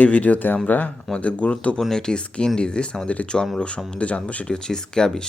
এই ভিডিওতে আমরা আমাদের গুরুত্বপূর্ণ একটি স্কিন ডিজিজ আমাদের একটি চর্মরোগ সম্বন্ধে জানব, সেটি হচ্ছে স্ক্যাবিস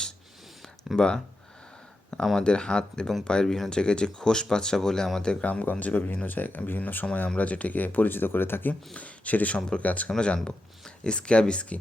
বা আমাদের হাত এবং পায়ের বিভিন্ন জায়গায় যে খোস পাচড়া বলে আমাদের গ্রামগঞ্জে বা বিভিন্ন জায়গায় বিভিন্ন সময় আমরা যেটিকে পরিচিত করে থাকি, সেটি সম্পর্কে আজকে আমরা জানব। স্ক্যাবিস কি?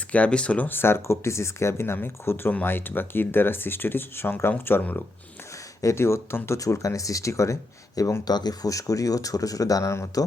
স্ক্যাবিস হলো সার্কোপটিস স্ক্যাবি নামে ক্ষুদ্র মাইট বা কীট দ্বারা সৃষ্ট সংক্রামক চর্মরোগ। এটি অত্যন্ত চুলকানি সৃষ্টি করে এবং ত্বকে ফুসকুড়ি ও ছোট ছোট দানার মতো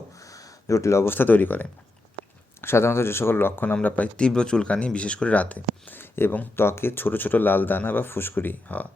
জটিল অবস্থা তৈরি করে। সাধারণত যে সকল লক্ষণ আমরা পাই তীব্র চুলকানি, বিশেষ করে রাতে, এবং ত্বকে ছোট ছোট লাল দানা বা ফুসকুড়ি হওয়া।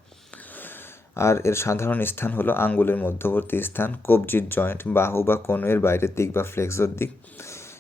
আর এর সাধারণ স্থান হলো আঙ্গুলের মধ্যবর্তী স্থান, কবজির জয়েন্ট, বাহু বা কনুয়ের বাইরের দিক বা ফ্লেক্সোর দিক,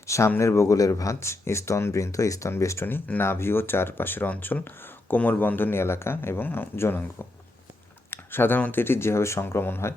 সামনের বগলের ভাঁজ স্তনবৃন্ত স্তন বেষ্টনী, নাভি ও চারপাশের অঞ্চল কোমর বন্ধনী এলাকা এবং যৌনাঙ্গ সাধারণত এটি যেভাবে সংক্রমণ হয়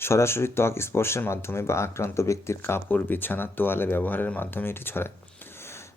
সরাসরি ত্বক স্পর্শের মাধ্যমে বা আক্রান্ত ব্যক্তির কাপড়, বিছানা, তোয়ালে ব্যবহারের মাধ্যমে এটি ছড়ায়।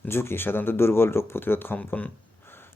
ঝুঁকি, সাধারণত দুর্বল রোগ প্রতিরোধ ক্ষমপন,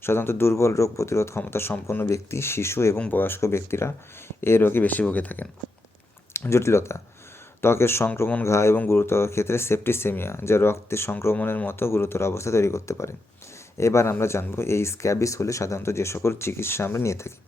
সাধারণত দুর্বল রোগ প্রতিরোধ ক্ষমতা সম্পন্ন ব্যক্তি, শিশু এবং বয়স্ক ব্যক্তিরা এ রোগে বেশি ভুগে থাকেন। জটিলতা, ত্বকের সংক্রমণ, ঘা এবং গুরুতর ক্ষেত্রে সেপ্টিসেমিয়া, যা রক্তে সংক্রমণের মতো গুরুতর অবস্থা তৈরি করতে পারে। এবার আমরা জানব এই স্ক্যাবিস হলে সাধারণত যে সকল চিকিৎসা আমরা নিয়ে থাকি।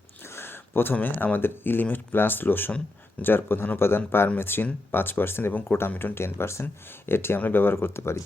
প্রথমে আমাদের ইলিমিট প্লাস লোশন যার প্রধান উপাদান পারমেথ্রিন পাঁচ পার্সেন্ট এবং ক্রোটামিটন টেন পার্সেন্ট এটি আমরা ব্যবহার করতে পারি।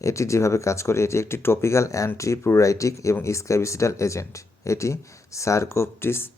এটি যেভাবে কাজ করে, এটি একটি টপিক্যাল অ্যান্টিপ্রুরাইটিক এবং স্ক্যাবিসিডাল এজেন্ট এটি সার্কোপটিস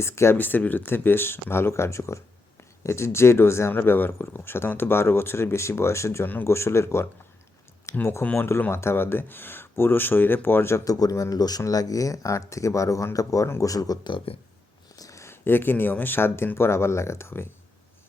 স্ক্যাবিসের বিরুদ্ধে বেশ ভালো কার্যকর। এটি যে ডোজে আমরা ব্যবহার করব, সাধারণত বারো বছরের বেশি বয়সের জন্য গোসলের পর। মুখমণ্ডল মাথা বাদে পুরো শরীরে পর্যাপ্ত পরিমাণে লোশন লাগিয়ে আট থেকে বারো ঘণ্টা পর গোসল করতে হবে। একই নিয়মে সাত দিন পর আবার লাগাতে হবে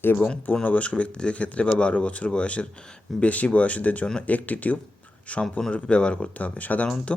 এবং পূর্ণবয়স্ক ব্যক্তিদের ক্ষেত্রে বা বারো বছর বয়সের বেশি বয়সীদের জন্য একটি টিউব সম্পূর্ণরূপে ব্যবহার করতে হবে। সাধারণত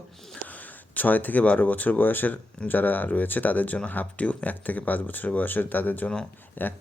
ছয় থেকে বারো বছর বয়সের যারা রয়েছে, তাদের জন্য হাফ টিউব, এক থেকে পাঁচ বছর বয়সের তাদের জন্য এক,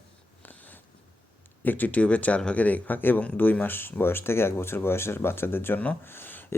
একটি টিউবের চার ভাগের এক ভাগ এবং দুই মাস বয়স থেকে এক বছর বয়সের বাচ্চাদের জন্য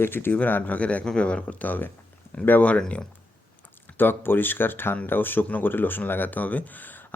একটি টিউবের আট ভাগের এক ভাগ ব্যবহার করতে হবে। ব্যবহারের নিয়ম। ত্বক পরিষ্কার, ঠান্ডা ও শুকনো করে লোশন লাগাতে হবে।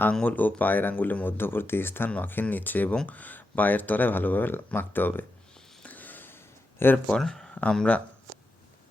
আঙুল ও পায়ের আঙুলের মধ্যবর্তী স্থান নখের নিচে এবং পায়ের তলায় ভালোভাবে মাখতে হবে। এরপর আমরা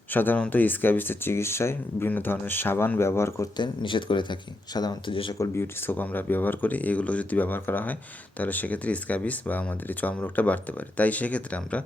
সাধারণত স্ক্যাবিসের চিকিৎসায় বিভিন্ন ধরনের সাবান ব্যবহার করতে নিষেধ করে থাকি। সাধারণত যে সকল বিউটি সোপ আমরা ব্যবহার করি, এগুলো যদি ব্যবহার করা হয়, তাহলে সেক্ষেত্রে স্ক্যাবিস বা আমাদের এই চর্মরোগটা বাড়তে পারে। তাই সেক্ষেত্রে আমরা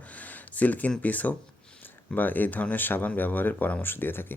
সিল্কিন পিসোপ বা এই ধরনের সাবান ব্যবহারের পরামর্শ দিয়ে থাকি।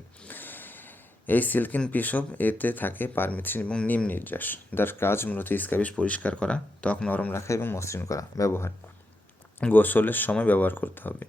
এই সিল্কিন পিসব এতে থাকে পারমিথ্রিন এবং নিম নির্যাস, যার কাজ মূলত স্ক্যাবিস পরিষ্কার করা, ত্বক নরম রাখা এবং মসৃণ করা, ব্যবহার। গোসলের সময় ব্যবহার করতে হবে।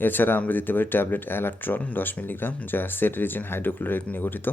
এছাড়া আমরা দিতে পারি ট্যাবলেট অ্যালাট্রল দশ মিলিগ্রাম, যা সেটরিজিন হাইড্রোক্লোরাইড নিয়ে গঠিত।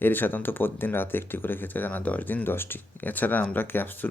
এটি সাধারণত প্রতিদিন রাতে একটি করে খেতে টানা দশ দিন, দশটি। এছাড়া আমরা ক্যাপসুল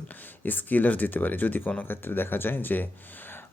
স্কিলার দিতে পারি। যদি কোনো ক্ষেত্রে দেখা যায় যে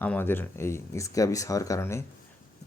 আমাদের এই স্ক্যাবিস হওয়ার কারণে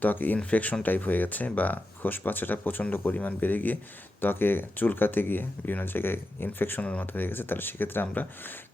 ত্বকে ইনফেকশন টাইপ হয়ে গেছে বা খোসপাচাটা প্রচণ্ড পরিমাণ বেড়ে গিয়ে ত্বকে চুলকাতে গিয়ে বিভিন্ন জায়গায় ইনফেকশনের মতো হয়ে গেছে, তাহলে সেক্ষেত্রে আমরা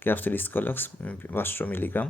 ক্যাপসুল স্কলক্স পাঁচশো মিলিগ্রাম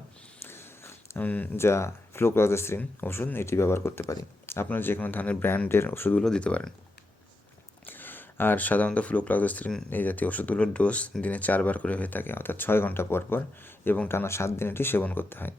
যা ফ্লোক্লোজাসিন ওষুধ এটি ব্যবহার করতে পারি। আপনারা যে কোনো ধরনের ব্র্যান্ডের ওষুধগুলো দিতে পারেন। আর সাধারণত ফ্লোক্লোজাসিন এই জাতীয় ওষুধগুলোর ডোজ দিনে চারবার করে হয়ে থাকে, অর্থাৎ ছয় ঘণ্টা পর পর এবং টানা সাত দিন এটি সেবন করতে হয়।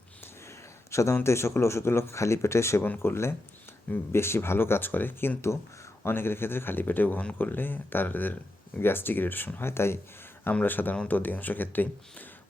সাধারণত এই সকল ওষুধগুলো খালি পেটে সেবন করলে বেশি ভালো কাজ করে। কিন্তু অনেকের ক্ষেত্রে খালি পেটে গ্রহণ করলে তাদের গ্যাস্ট্রিক ইরিটেশন হয়। তাই আমরা সাধারণত অধিকাংশ ক্ষেত্রেই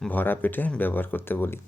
ভরা পেটে ব্যবহার করতে বলি।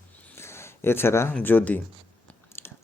এছাড়া যদি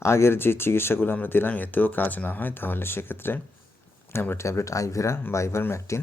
আগের যে চিকিৎসাগুলো আমরা দিলাম এতেও কাজ না হয়, তাহলে সেক্ষেত্রে আমরা ট্যাবলেট আইভেরা বা আইভার ম্যাকটিন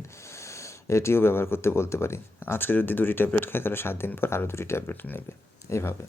এটিও ব্যবহার করতে বলতে পারি। আজকে যদি দুটি ট্যাবলেট খাই তাহলে সাত দিন পর আরও দুটি ট্যাবলেট নেবে। এভাবে।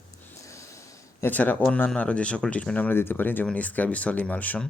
এছাড়া অন্যান্য আরও যে সকল ট্রিটমেন্ট আমরা দিতে পারি, যেমন স্ক্যাবিসল ইমালশন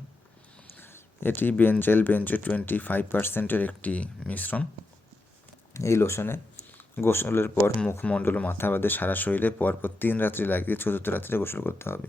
এটি বেঞ্জেল বেঞ্জো টোয়েন্টি ফাইভ পার্সেন্টের একটি মিশ্রণ। এই লোশনে গোসলের পর মুখমণ্ডল মাথা বাদে সারা শরীরে পরপর তিন রাত্রি লাগিয়ে চতুর্থ রাত্রে গোসল করতে হবে।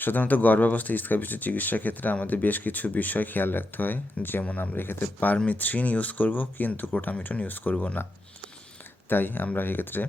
সাধারণত গর্ভাবস্থা স্ক্যাবিসের চিকিৎসার ক্ষেত্রে আমাদের বেশ কিছু বিষয় খেয়াল রাখতে হয়, যেমন আমরা এক্ষেত্রে পারমিথ্রিন ইউজ করব, কিন্তু ক্রোটামিটন ইউজ করব না। তাই আমরা এক্ষেত্রে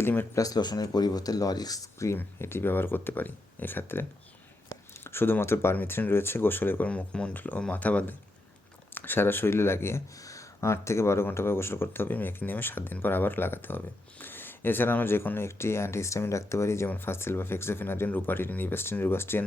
ইলিমেট প্লাস লোশনের পরিবর্তে লরিক্স ক্রিম এটি ব্যবহার করতে পারি এক্ষেত্রে। শুধুমাত্র পারমিথ্রিন রয়েছে, গোসলের পর মুখমণ্ডল ও মাথা বাদে। সারা শরীরে লাগিয়ে আট থেকে বারো ঘণ্টা পর গোসল করতে হবে, মেয়েকে নেমে সাত দিন পর আবার লাগাতে হবে। এছাড়া আমরা যে কোনো একটি অ্যান্টিহিস্টামিন রাখতে পারি, যেমন ফাসিল বা ফেক্সোফেনাডিন রুপাটিডিন ইভাস্টিন রুবাস্টিন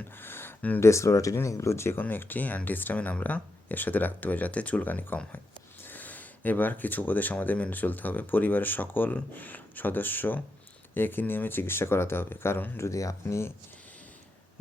ডেসলোরাটিডিন এগুলো যে কোনো একটি অ্যান্টিহিস্টামিন আমরা এর সাথে রাখতে পারি যাতে চুলকানি কম হয়। এবার কিছু উপদেশ আমাদের মেনে চলতে হবে। পরিবারের সকল সদস্য একই নিয়মে চিকিৎসা করাতে হবে। কারণ যদি আপনি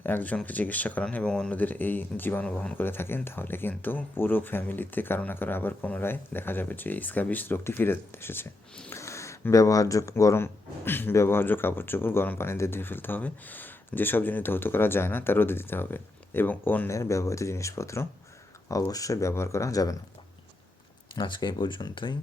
একজনকে চিকিৎসা করান এবং অন্যদের এই জীবাণু বহন করে থাকেন, তাহলে কিন্তু পুরো ফ্যামিলিতে কারও না কারও আবার পুনরায় দেখা যাবে যে স্ক্যাবিস রোগটি ফিরে এসেছে। ব্যবহার্য গরম ব্যবহার্য কাপড় চোপড় গরম পানিতে ধুয়ে ফেলতে হবে। যেসব জিনিস ধৌত করা যায় না তা রোদে দিতে হবে এবং অন্যের ব্যবহৃত জিনিসপত্র অবশ্যই ব্যবহার করা যাবে না। আজকে এই পর্যন্তই।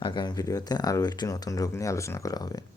আগামী ভিডিওতে আরও একটি নতুন রোগ নিয়ে আলোচনা করা হবে।